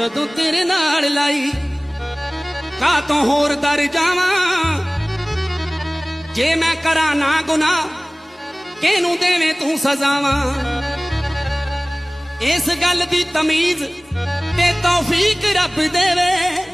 ਜਦੋਂ ਤੇਰੇ ਨਾਲ ਲਾਈ ਕਾ ਤੋਂ ਹੋਰ ਦਰ ਜਾਵਾਂ? ਜੇ ਮੈਂ ਕਰਾਂ ਨਾ ਗੁਨਾਹ, ਕਿਹਨੂੰ ਦੇਵੇਂ ਤੂੰ ਸਜ਼ਾਵਾਂ? ਇਸ ਗੱਲ ਦੀ ਤਮੀਜ਼ ਤੇ ਤੌਫੀਕ ਰੱਬ ਦੇਵੇ।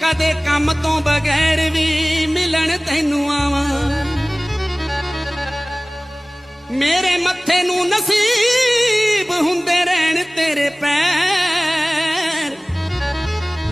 ਕਦੇ ਕੰਮ ਤੋਂ ਬਗੈਰ ਵੀ ਮਿਲਣ ਤੈਨੂੰ ਆਵਾਂ। ਮੇਰੇ ਮੱਥੇ ਨੂੰ ਨਸੀਬ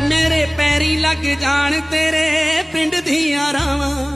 ਮੇਰੇ ਪੈਰੀ ਲੱਗ ਜਾਣ ਤੇਰੇ ਪਿੰਡ ਦੀਆਂ ਰਾਵਾਂ।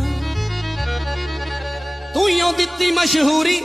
ਤੂੰ ਯੋਂ ਦਿੱਤੀ ਮਸ਼ਹੂਰੀ,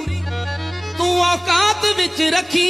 ਤੂੰ ਔਕਾਤ ਵਿੱਚ ਰੱਖੀ।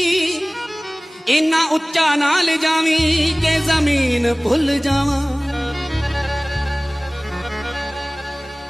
ਇੰਨਾ ਉੱਚਾ ਨਾ ਲਿਜਾਵੀਂ ਕਿ ਜ਼ਮੀਨ ਭੁੱਲ ਜਾਵਾਂ।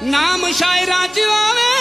ਨਾਮ ਸ਼ਾਇਰਾਂ ਚ ਆਵੇ,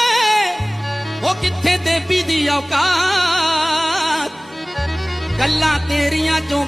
ਉਹ ਕਿੱਥੇ ਦੇਵੀ ਦੀ ਔਕਾਤ? ਗੱਲਾਂ ਤੇਰੀਆਂ ਚੋਂ